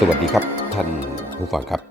สวัสดีครับท่านผู้ฟังครับ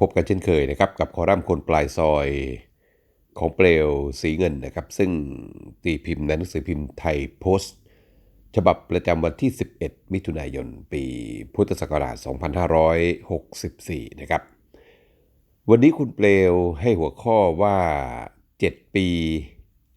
พบกันเช่นเคยนะครับ กับคอรัมน์คนปลายซอยของเปลวสีเงินนะครับ ซึ่งตีพิมพ์ในหนังสือพิมพ์ไทยโพสต์ ฉบับประจำวันที่ 11 มิถุนายน ปีพุทธศักราช 2564 นะครับ วันนี้คุณเปลวให้หัวข้อว่า 7 ปี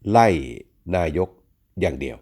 ไล่นายกอย่างเดียว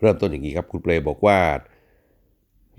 เริ่มต้นอย่างนี้ครับ คุณเปลวบอกว่า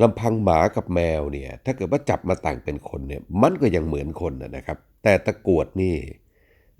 ลำพังหมากับแมวเนี่ย ถ้าเกิดว่าจับมาแต่งเป็นคนเนี่ย มันก็ยังเหมือนคนนะครับ แต่ตะกวดนี่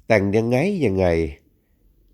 แต่งยังไงยังไง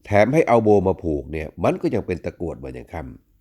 แถมให้เอาโบมาผูกเนี่ย มันก็ยังเป็นตะกวดเหมือนอย่างค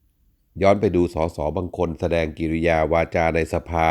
ำย้อนไปดูสอสอบางคนแสดงกิริยาวาจาในสภา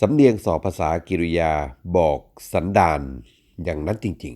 สำเนียงสอบภาษากิริยาบอกสันดานอย่างนั้นจริง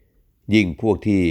ๆ ยิ่งพวกที่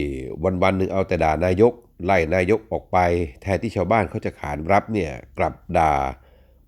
วันๆหนึ่งเอาแต่ด่านายก ไล่นายกออกไป แทนที่ชาวบ้านเขาจะขานรับเนี่ยกลับด่า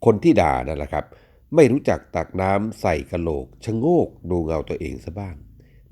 คนที่ด่านั่นแหละครับ ไม่รู้จักตักน้ำใส่กะโหลกชะโงกดูเงาตัวเองซะบ้าง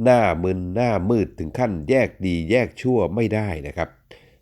หน้ามึนหน้ามืดถึงขั้นแยกดีแยกชั่วไม่ได้นะครับ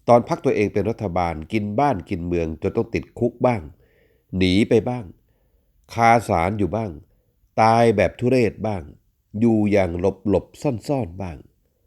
ตอนพักตัวเองเป็นรัฐบาลกินบ้านกินเมืองจนต้องติดคุกบ้าง หนีไปบ้าง คาสารอยู่บ้าง ตายแบบทุเรศบ้าง อยู่อย่างหลบหลบซ่อนซ่อนบ้าง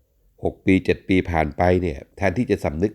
6 ปี 7 ปีผ่านไปเนี่ยแทนที่จะสำนึก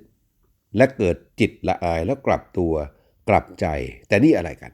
และเกิดจิตละอายแล้วกลับตัวกลับใจแต่นี่อะไรกัน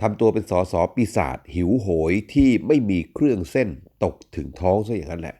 ทำตัวเป็นสอสอปีศาจหิวโหยที่ไม่มีเครื่องเส้นตกถึงท้องซะอย่างนั้นแหละ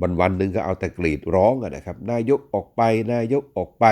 วันวันหนึ่งก็เอาแต่กรีดร้องอะนะครับ นายกออกไปนายกออกไป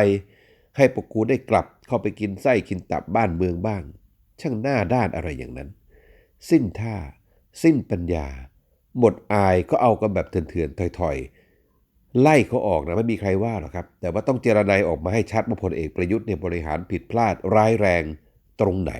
ให้ปกครูได้กลับเข้าไปกินไส้กินตับบ้านเมืองบ้าง ช่างหน้าด้านอะไรอย่างนั้น สิ้นท่า สิ้นปัญญา หมดอายก็เอากันแบบเถื่อนๆถอยๆ ไล่เขาออกนะไม่มีใครว่าหรอกครับ แต่ว่าต้องเจรนายออกมาให้ชัดว่าพลเอกประยุทธ์เนี่ยบริหารผิดพลาดร้ายแรงตรงไหน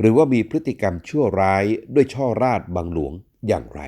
หรือว่ามีพฤติกรรมชั่วร้ายด้วยช่อราดบังหลวงอย่างไร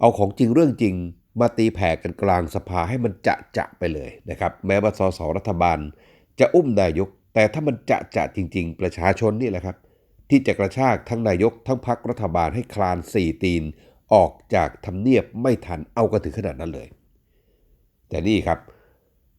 เอาของจริงเรื่องจริงมาตีแผ่กันกลางสภาให้มันจะจะไปเลยนะครับ แม้ว่าสสรัฐบาล จะอุ้มนายก แต่ถ้ามันจะจะจริง ๆ ประชาชนนี่แหละครับ ที่จะกระชากทั้งนายกทั้งพักรัฐบาลให้คลานสี่ตีน ออกจากทำเนียบไม่ทันเอากันถึงขนาดนั้นเลย แต่นี่ครับ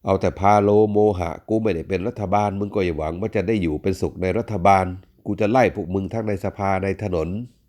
เอาแต่พาโลโมหะกูไม่ได้เป็นรัฐบาลมึงก็อย่าหวังว่าจะได้อยู่เป็นสุขในรัฐบาล กูจะไล่พวกมึงทั้งในสภาในถนน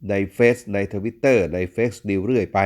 ในเฟซในทวิตเตอร์ในเฟซนิวเรื่อยไป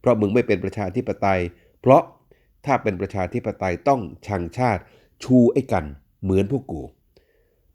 เพราะมึงไม่เป็นประชาธิปไตย เพราะถ้าเป็นประชาธิปไตยต้องชังชาติชูไอ้กันเหมือนพวกกู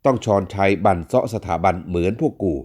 ต้องชอนชัยบันเซาะสถาบันเหมือนพวกกู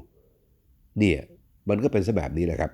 เนี่ยมันก็เป็นแบบนี้แหละครับ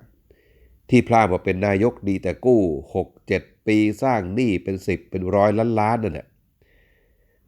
ที่พลาดว่าเป็นนายกดีแต่กู้ 6 7 ปีสร้างหนี้เป็น 10 เป็นร้อยล้านล้านนั่นแหละ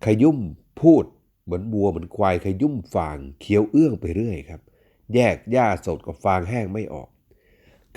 ขยุ่มพูด เหมือนบัวเหมือนควายขยุ่มฟางเคี้ยวเอื้องไปเรื่อยครับ แยกหญ้าสดกับฟางแห้งไม่ออก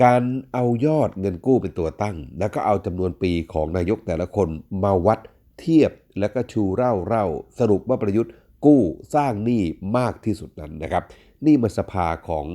การเอายอดเงินกู้เป็นตัวตั้ง แล้วก็เอาจำนวนปีของนายกแต่ละคนมาวัดเทียบแล้วก็ชูเร่าเร่าสรุปว่าประยุทธ์กู้สร้างหนี้มากที่สุดนั้นนะครับนี่มันสภาของ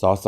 สส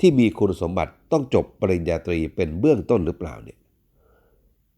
ที่มีคุณสมบัติต้องจบปริญญาตรีเป็นเบื้องต้นหรือเปล่าเนี่ย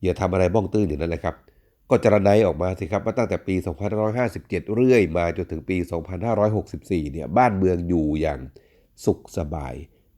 อย่าทำอะไรบ้องตื้นอย่างนั้นเลยครับ ก็จรนัยออกมาสิครับว่าตั้งแต่ปี 2557 เรื่อยมาจนถึงปี 2564 เนี่ยบ้านเมืองอยู่อย่างสุขสบาย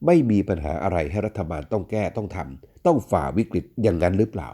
ไม่มีปัญหาอะไรให้รัฐบาลต้องแก้ต้องทำต้องฝ่าวิกฤตอย่างนั้นหรือเปล่า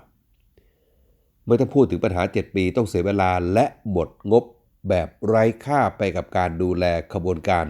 เมื่อต้องพูดถึงปัญหา 7 ปีต้องเสียเวลาและหมดงบแบบไร้ค่าไปกับการดูแลขบวนการ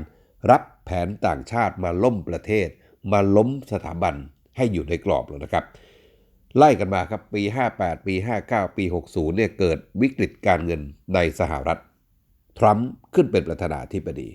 รับแผนต่างชาติมาล่มประเทศ มาล้มสถาบันให้อยู่ในกรอบแล้วนะครับ ไล่กันมาครับปี 58 ปี 59 ปี 60เนี่ยเกิดวิกฤตการเงินในสหรัฐ ทรัมป์ขึ้นเป็นประธานาธิบดี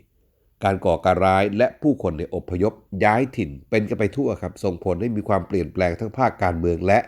การก่อการร้ายและผู้คนในอพยพย้ายถิ่นเป็นกันไปทั่วครับ ส่งผลให้มีความเปลี่ยนแปลงทั้งภาคการเมืองและ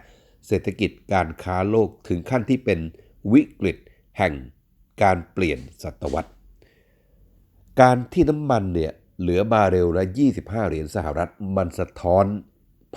เศรษฐกิจการค้าโลกถึงขั้นที่เป็นวิกฤตแห่งการเปลี่ยนศตวรรษ การที่น้ำมันเนี่ยเหลือบาเรลละ 25 เหรียญสหรัฐมันสะท้อน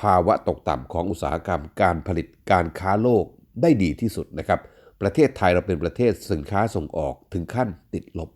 ภาวะตกต่ำของอุตสาหกรรม การผลิตการค้าโลกได้ดีที่สุดนะครับ ประเทศไทยเราเป็นประเทศสินค้าส่งออกถึงขั้นติดลบ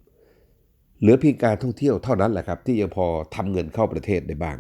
เหลือเพียงการท่องเที่ยวเท่านั้นแหละครับ ที่ยังพอทำเงินเข้าประเทศได้บ้าง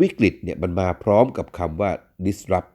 วิกฤตเนี่ยมันมาพร้อมกับคำว่า disrupt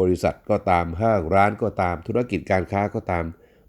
บริษัทก็ตามห้างร้านก็ตามธุรกิจการค้าก็ตาม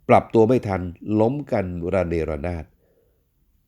ปรับตัวไม่ทันล้มกันระเนระนาด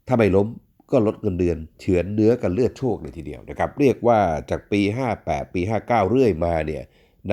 ถ้าไม่ล้ม ก็ลดเงินเดือนเฉือนเนื้อกันเลือดโชคเลยทีเดียวนะครับ เรียกว่าจากปี 58 ปี 59 เรื่อยมาเนี่ย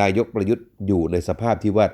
นายกประยุทธ์อยู่ในสภาพที่ว่า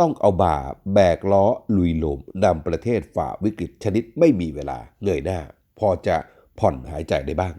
ต้องเอาบ่าแบกล้อลุยลมนำประเทศฝ่าวิกฤตชนิดไม่มีเวลาเงยหน้า พอจะผ่อนหายใจได้บ้าง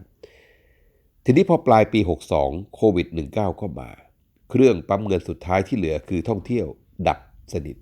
ทีนี้พอปลายปี 62 โควิด -19 ก็มา เครื่องปั๊มเงินสุดท้ายที่เหลือคือท่องเที่ยวดับสนิท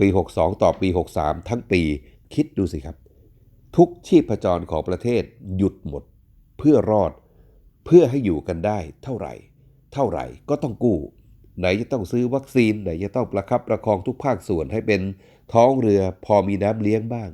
ปี 62 ต่อปี 63 ทั้งปีคิดดูสิครับ ทุกชีพจรของประเทศหยุดหมด เพื่อรอด เพื่อให้อยู่กันได้เท่าไหร่ เท่าไหร่ก็ต้องกู้ ไหนจะต้องซื้อวัคซีนไหนจะต้องประคับประคองทุกภาคส่วนให้เป็นท้องเรือพอมีน้ำเลี้ยงบ้าง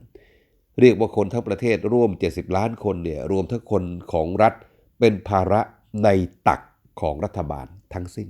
เรียกว่าคนทั้งประเทศร่วม 70 ล้านคนเนี่ยรวมทั้งคนของรัฐเป็นภาระในตักของรัฐบาลทั้งสิ้น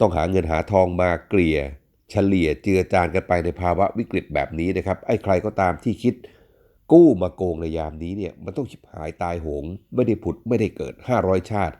ต้องหาเงินหาทองมาเกลี่ย เฉลี่ยเจือจานกันไปในภาวะวิกฤตแบบนี้นะครับ ไอ้ใครก็ตามที่คิด กู้มาโกงในยามนี้เนี่ยมันต้องชิบหายตายโหง ไม่ได้ผุดไม่ได้เกิด 500 ชาติ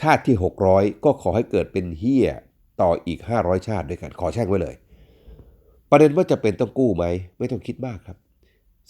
ชาติที่ 600 ก็ขอให้เกิดเป็นเฮียต่ออีก 500 ชาติด้วยกันขอแช่งไว้เลย ประเด็นว่าจะเป็นต้องกู้ไหม ไม่ต้องคิดมากครับ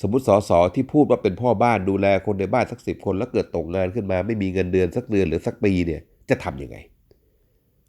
สมมติสสที่พูดว่าเป็นพ่อบ้านดูแลคนในบ้านสักสิบคนแล้วเกิดตกงานขึ้นมา ไม่มีเงินเดือนสักเดือนหรือสักปีเนี่ยจะทำยังไง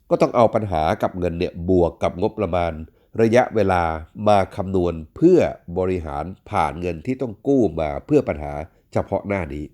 ก็ต้องเอาปัญหากับเงินเนี่ยบวกกับงบประมาณ ระยะเวลามาคำนวณเพื่อบริหารผ่านเงินที่ต้องกู้มาเพื่อปัญหาเฉพาะหน้านี้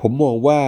ผมมองว่า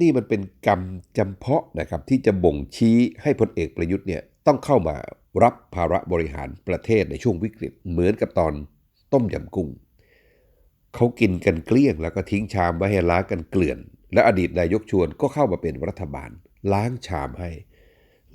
นี่มันเป็นกรรมจำเพาะนะครับที่จะบ่งชี้ให้พลเอกประยุทธ์เนี่ยต้องเข้ามารับภาระบริหารประเทศในช่วงวิกฤตเหมือนกับตอนต้มยำกุ้งเขากินกันเกลี้ยงแล้วก็ทิ้งชามไว้ให้ล้างกันเกลื่อน และอดีตนายกชวนก็เข้ามาเป็นรัฐบาล ล้างชามให้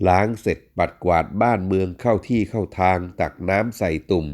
ล้างเสร็จปัดกวาดบ้านเมืองเข้าที่เข้าทาง ตักน้ำใส่ตุ่ม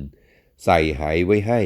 ใส่ไหไว้ให้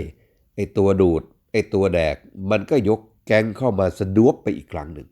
ไอตัวดูด ไอตัวแดก มันก็ยกแกงเข้ามาสะดวกไปอีกครั้งหนึ่ง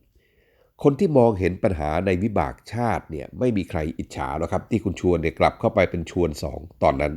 คนที่มองเห็นปัญหาในวิบากชาติเนี่ยไม่มีใครอิจฉาหรอกครับ ที่คุณชวนเนี่ยกลับเข้าไปเป็นชวนสองตอนนั้น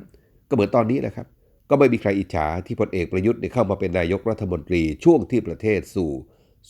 ก็เหมือนตอนนี้แหละครับ ก็ไม่มีใครอิจฉาที่พลเอกประยุทธ์เนี่ยเข้ามาเป็นนายกรัฐมนตรีช่วงที่ประเทศสู่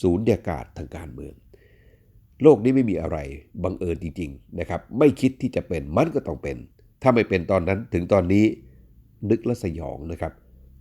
ศูนยากาศทางการเมือง โลกนี้ไม่มีอะไรบังเอิญจริงๆนะครับไม่คิดที่จะเป็นมันก็ต้องเป็น ถ้าไม่เป็นตอนนั้นถึงตอนนี้นึกและสยองนะครับ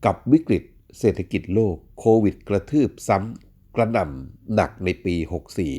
กับวิกฤตเศรษฐกิจโลกโควิดกระทืบซ้ำกระหน่ำหนักในปี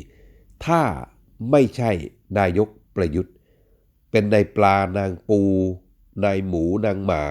64 ถ้าไม่ใช่นายกประยุทธ์ เป็นนายปลานางปู นายหมูนางหมา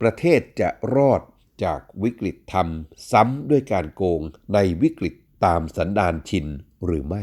ประเทศจะรอดจากวิกฤตทำซ้ำด้วยการโกงในวิกฤตตามสันดานชินหรือไม่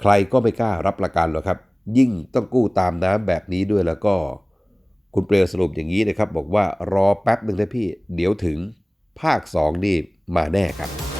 ใครก็ไม่กล้ารับประกันหรอกครับ ยิ่งต้องกู้ตามน้ำแบบนี้ด้วยแล้วก็ คุณเปลวสรุปอย่างนี้นะครับ บอกว่ารอแป๊บหนึ่งนะพี่ เดี๋ยวถึงภาค 2 นี่มาแน่ครับ